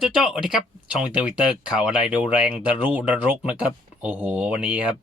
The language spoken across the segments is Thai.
เจ้าสวัสดีครับ ช่องวิเตอร์วิเตอร์ข่าวอะไรเร็วแรงทะลุนรกนะครับ โอ้โห วันนี้ครับ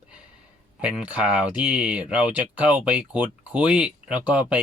เป็นข่าวที่เราจะเข้าไปขุดคุย แล้วก็ไป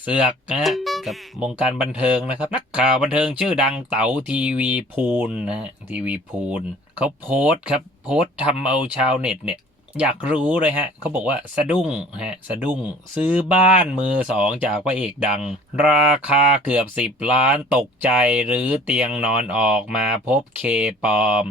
เสือกนะกับวงการบันเทิงนะครับ นักข่าวบันเทิงชื่อดังเต๋าทีวีพูนนะฮะทีวีพูนเขาโพสต์ครับ โพสต์ทำเอาชาวเน็ตเนี่ย อยากรู้เลยฮะเขาบอกว่าสะดุ้งฮะสะดุ้งซื้อบ้านมือสองจากพระเอกดัง ราคาเกือบสิบล้านตกใจหรือเตียงนอนออกมาพบเคปอม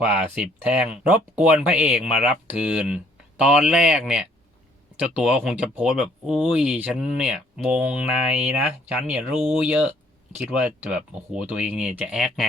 กว่าสิบแท่ง รบกวนพระเอกมารับคืน ตอนแรกเนี่ยเจ้าตัวคงจะโพสแบบอุ้ย ฉันเนี่ยวงในนะ ฉันเนี่ยรู้เยอะ คิดว่าจะแบบโอ้โหตัวเองเนี่ยจะแอคไง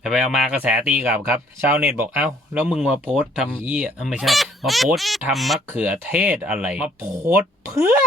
แต่ไปเอามากระแสตีกลับครับ ชาวเน็ตบอกเอ้า แล้วมึงมาโพสต์ทำเยี่ยเอ้าไม่ใช่ มาโพสต์ทำมะเขือเทศอะไร มาโพสต์เพื่อ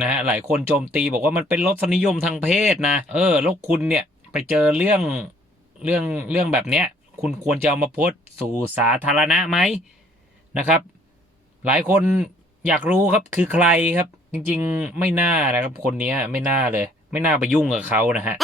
นะฮะหลายคนโจมตีบอกว่ามันเป็นรสนิยมทางเพศนะ เออ แล้วคุณเนี่ยไปเจอเรื่องเรื่องเรื่องแบบเนี้ย คุณควรจะเอามาโพสต์สู่สาธารณะไหมนะครับ หลายคนอยากรู้ครับคือใครครับ จริง ๆ ไม่น่านะครับ คนเนี้ยไม่น่าเลย ไม่น่าไปยุ่งกับเขานะฮะ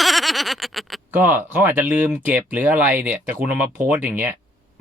ก็เขาอาจจะลืมเก็บหรืออะไรเนี่ย แต่คุณเอามาโพสต์อย่างเงี้ย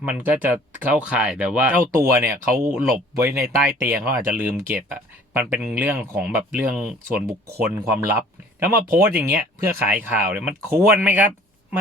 มันก็จะเข้าข่ายแบบว่าเจ้าตัวเนี่ยเขาหลบไว้ในใต้เตียงเขาอาจจะลืมเก็บอะมันเป็นเรื่องของแบบเรื่องส่วนบุคคลความลับ แล้วมาโพสต์อย่างเงี้ยเพื่อขายข่าวเนี่ยมันควรไหมครับแหม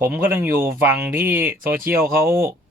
ผมก็ต้องอยู่ฝั่งที่โซเชียลเขา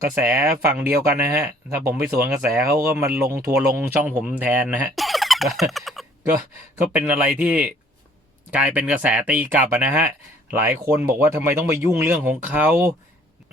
กระแสฝั่งเดียวกันนะฮะ ถ้าผมไปสวนกระแสเขาก็มาลงทัวลงช่องผมแทนนะฮะก็ก็เป็นอะไรที่ กลายเป็นกระแสตีกลับนะฮะ หลายคนบอกว่าทำไมต้องไปยุ่งเรื่องของเขา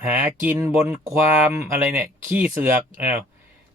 หากินบนความอะไรเนี่ย ขี้เสือกอ้าว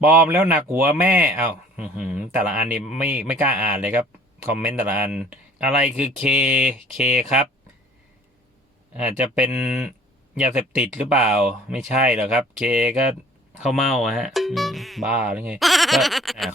ปลอมแล้วหนักหัวแม่อ้าวแต่ละอันนี่ไม่ไม่กล้าอ่านเลยครับ คอมเมนต์แต่ละอัน อะไรคือเคเคครับ อาจจะเป็นยาเสพติดหรือเปล่า ไม่ใช่หรอกครับ เคก็ ข้าเมาอะฮะบ้าหรือไงก็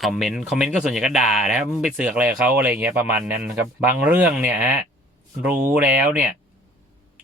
คอมเมนต์คอมเมนต์ก็ส่วนใหญ่ก็ด่านะครับมึงไปเสือกอะไรเขาอะไรเงี้ยประมาณนั้นนะครับ บางเรื่องเนี่ยฮะรู้แล้วเนี่ย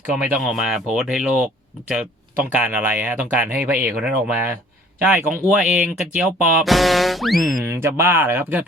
ก็ไม่ต้องออกมาโพสต์ให้โลกจะต้องการอะไรฮะ ต้องการให้พระเอกคนนั้นออกมาใช่ของอ้วเองกระเจียวปอบ อืม จะบ้าเหรอครับก็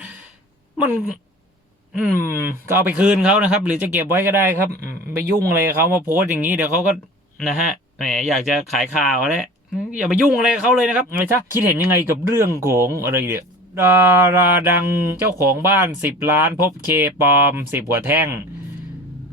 มัน อืม ก็เอาไปคืนเขานะครับ หรือจะเก็บไว้ก็ได้ครับไปยุ่งอะไรเขามาโพสต์อย่างนี้เดี๋ยวเขาก็นะฮะแหมอยากจะขายข่าวแล้ว อย่าไปยุ่งอะไรเขาเลยนะครับอะไรซะคิดเห็นยังไงกับเรื่องของอะไรเนี่ยดาราดังเจ้าของบ้านสิบล้านพบเคปอมสิบกว่าแท่ง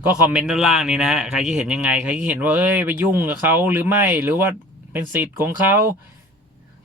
ก็คอมเมนต์ด้านล่างนี้นะฮะ ใครที่เห็นยังไง ใครที่เห็นว่าเอ้ยไปยุ่งกับเขาหรือไม่หรือว่าเป็นสิทธิ์ของเขา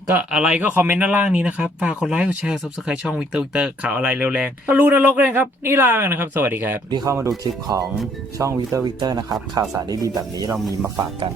ก็อะไรก็คอมเมนต์ด้านล่างนี้นะครับฝากกดไลค์กดแชร์ subscribe ช่องวิกเตอร์วิกเตอร์ข่าวอะไรเร็วแรงก็รู้นรกเลยครับ นี่ลาไปนะครับ สวัสดีครับที่เข้ามาดูคลิปของช่องวิเตอร์วิเตอร์นะครับข่าวสารดีๆแบบนี้เรามีมาฝากกัน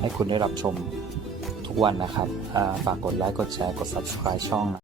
ให้คุณได้รับชม ทุกวันนะครับฝากกดไลค์กดแชร์กด subscribe ช่องนะ